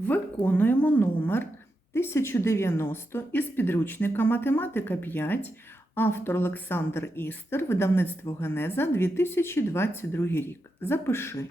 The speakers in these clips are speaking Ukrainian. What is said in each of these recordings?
Виконуємо номер 1090 із підручника Математика 5, автор Олександр Істер, видавництво Генеза 2022 рік. Запиши.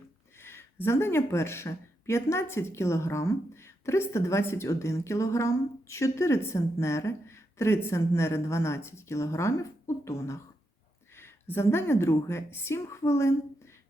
Завдання перше 15 кг, 321 кг, 4 центнери, 3 центнери 12 кг у тонах. Завдання друге 7 хвилин,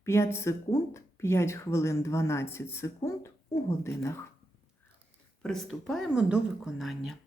5 секунд, 5 хвилин 12 секунд у годинах. Приступаємо до виконання.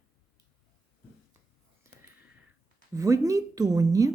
В одній тоні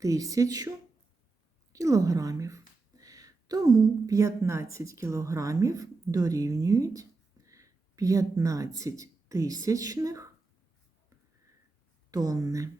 1000 кілограмів. Тому 15 кілограмів дорівнюють 15 тисячних тонни.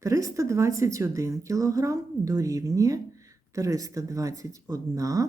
321 кілограм дорівнює 321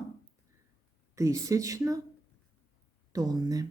тисячна тонни.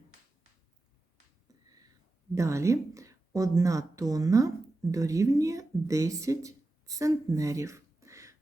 Далі 1 тонна дорівнює 10 центнерів.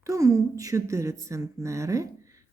Тому 4 центнери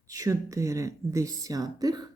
4 десятих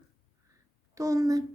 тонни.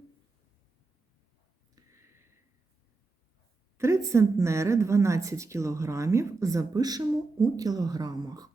3 центнери 12 кілограмів запишемо у кілограмах.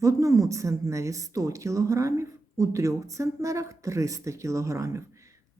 В одному центнері 100 кілограмів, у трьох центнерах 300 кілограмів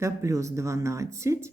та плюс 12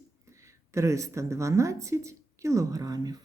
312 кілограмів.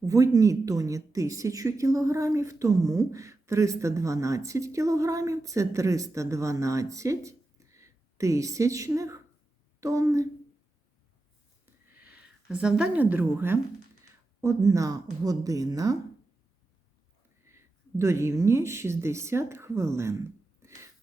В одній тоні 1000 кілограмів, тому 312 кілограмів – це 312 тисячних тонни. Завдання друге. Одна година дорівнює 60 хвилин.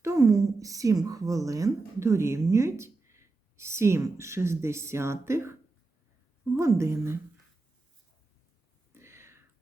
Тому 7 хвилин дорівнюють 7 шістдесятих години.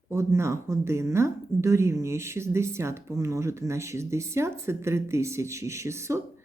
Одна година дорівнює 60 помножити на 60 це 3600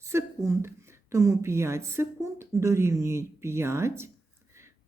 секунд. Тому 5 секунд дорівнюють 5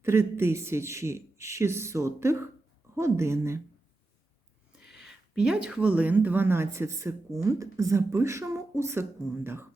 3600 години. 5 хвилин 12 секунд запишемо у секундах.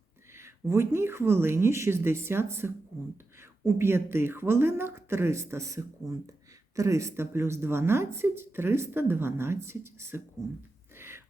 В одній хвилині 60 секунд. У 5 хвилинах 300 секунд. 300 плюс 12 312 секунд.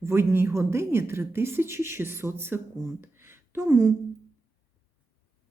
В одній годині 3600 секунд. Тому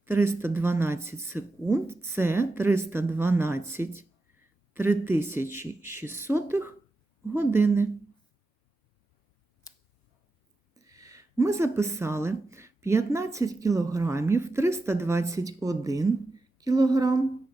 312 секунд це 312 3600 години. Ми записали 15 кілограмів 321 кілограм,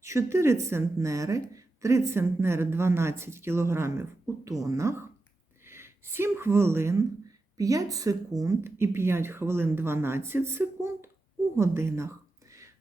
4 центнери, 3 центнери 12 кілограмів у тонах, 7 хвилин, 5 секунд і 5 хвилин 12 секунд у годинах.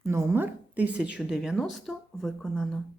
Номер 1090 виконано.